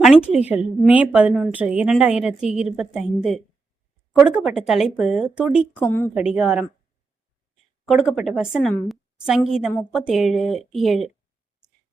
மணித்துளிகள் மே பதினொன்று இரண்டாயிரத்தி இருபத்தைந்து. கொடுக்கப்பட்ட தலைப்பு துடிக்கும் கடிகாரம். கொடுக்கப்பட்ட வசனம் சங்கீதம் முப்பத்தேழு ஏழு.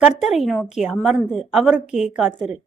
கர்த்தரை நோக்கி அமர்ந்து அவருக்கே காத்திரு.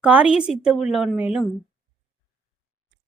காரிய சித்தவுள்ளவன் மேலும்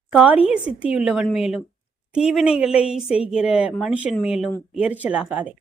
காரிய சித்தியுள்ளவன் மேலும் தீவினைகளை செய்கிற மனுஷன் மேலும் எரிச்சலாகாதே.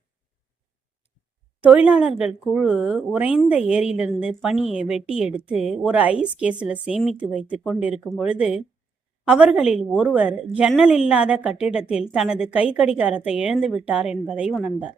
தொழிலாளர்கள் குழு உறைந்த ஏரியிலிருந்து பனியை வெட்டி எடுத்து ஒரு ஐஸ் கேஸில் சேமித்து வைத்து கொண்டிருக்கும் பொழுது அவர்களில் ஒருவர் ஜன்னல் இல்லாத கட்டிடத்தில் தனது கை கடிகாரத்தை இழந்து விட்டார் என்பதை உணர்ந்தார்.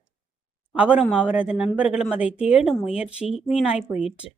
அவரும் அவரது நண்பர்களும் அதை தேடும் முயற்சி வீணாய் போயிற்று.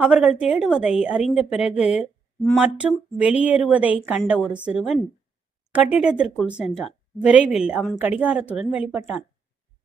அவர்கள் தேடுவதை அறிந்த பிறகு மற்றும் வெளியேறுவதை கண்ட ஒரு சிறுவன் கட்டிடத்திற்குள் சென்றான். விரைவில் அவன் கடிகாரத்துடன் வெளிப்பட்டான்.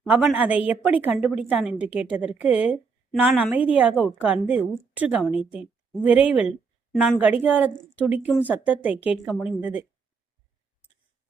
அவன் அதை எப்படி கண்டுபிடித்தான் என்று கேட்டதற்கு நான் அமைதியாக உட்கார்ந்து உற்று கவனித்தேன். விரைவில் நான் கடிகார துடிக்கும் சத்தத்தை கேட்க முடிந்தது.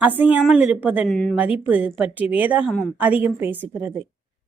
அசையாமல் இருப்பதன் மதிப்பு பற்றி வேதாகமம் அதிகம் பேசுகிறது.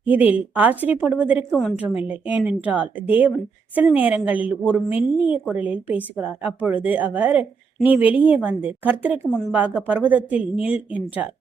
இதில் ஆச்சரியப்படுவதற்கு ஒன்றுமில்லை. ஏனென்றால் தேவன் சில நேரங்களில் ஒரு மெல்லிய குரலில் பேசுகிறார். அப்பொழுது அவர் நீ வெளியே வந்து கர்த்தருக்கு முன்பாக பர்வதத்தில் நில் என்றார்.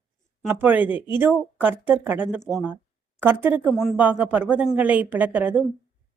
அப்பொழுது இதோ கர்த்தர் கடந்து போனார். கர்த்தருக்கு முன்பாக பர்வதங்களை பிளக்கிறதும்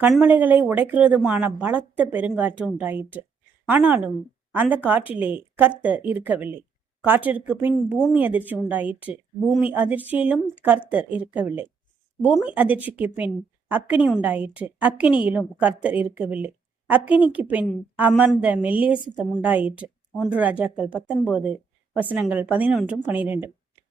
கண்மலைகளை உடைக்கிறதுமான பலத்த பெருங்காற்று உண்டாயிற்று. ஆனாலும் அந்த காற்றிலே கர்த்தர் இருக்கவில்லை. காற்றிற்கு பின் பூமி அதிர்ச்சி உண்டாயிற்று. பூமி அதிர்ச்சியிலும் கர்த்தர் இருக்கவில்லை. பூமி அதிர்ச்சிக்கு பின் அக்கினி உண்டாயிற்று. அக்கினியிலும் கர்த்தர் இருக்கவில்லை. அக்கினிக்கு பின் அமர்ந்த மெல்லிய சுத்தம் உண்டாயிற்று. ஒன்று ராஜாக்கள் பத்தொன்பது வசனங்கள் பதினொன்றும் பனிரெண்டும்.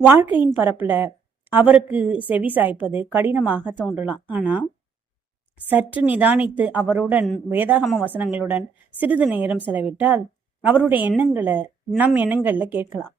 வாழ்க்கையின் பரப்பில் அவருக்கு செவி சாய்ப்பது கடினமாக தோன்றலாம். ஆனால் சற்று நிதானித்து அவருடன் வேதாகம வசனங்களுடன் சிறிது நேரம் செலவிட்டால் அவருடைய எண்ணங்களை நம் எண்ணங்களில் கேட்கலாம்.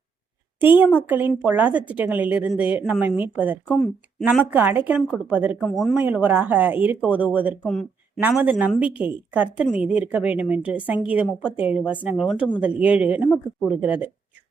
தீய மக்களின் பொல்லாத திட்டங்களிலிருந்து நம்மை மீட்பதற்கும் நமக்கு அடைக்கலம் கொடுப்பதற்கும் உண்மையுள்ளவராக இருக்க உதவுவதற்கும் நமது நம்பிக்கை கர்த்தர் மீது இருக்க வேண்டும் என்று சங்கீதம் முப்பத்தேழு வசனங்கள் ஒன்று முதல் ஏழு நமக்கு கூறுகிறது.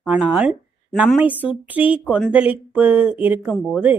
ஆனால் நம்மை சுற்றி கொந்தளிப்பு இருக்கும்போது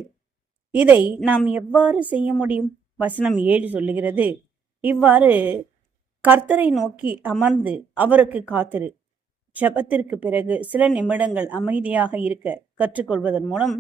இதை நாம் எவ்வாறு செய்ய முடியும்? வசனம் ஏழு சொல்லுகிறது. இவ்வாறு கர்த்தரை நோக்கி அமர்ந்து அவருக்கு காத்திரு. ஜபத்திற்கு பிறகு சில நிமிடங்கள் அமைதியாக இருக்க கற்றுக்கொள்வதன் மூலம்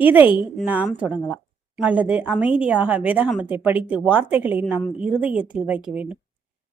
இதை நாம் தொடங்கலாம். அல்லது அமைதியாக வேதகமத்தை படித்து வார்த்தைகளை நம் இருதயத்தில் வைக்க வேண்டும்.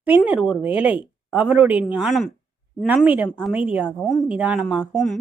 பின்னர் ஒருவேளை அவருடைய ஞானம் நம்மிடம் அமைதியாகவும் நிதானமாகவும்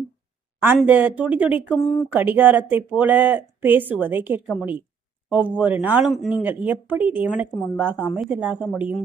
அந்த துடிதுடிக்கும் கடிகாரத்தைப் போல பேசுவதை கேட்க முடியும். ஒவ்வொரு நாளும் நீங்கள் எப்படி தேவனுக்கு முன்பாக அமைதலாக முடியும்?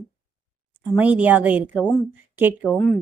அமைதியாக இருக்கவும் கேட்கவும்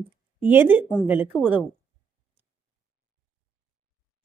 எது உங்களுக்கு உதவும்?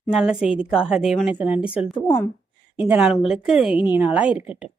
நல்ல செய்திக்காக தேவனுக்கு நன்றி செலுத்துவோம். இந்த நாள் உங்களுக்கு இனிய நாளாக இருக்கட்டும்.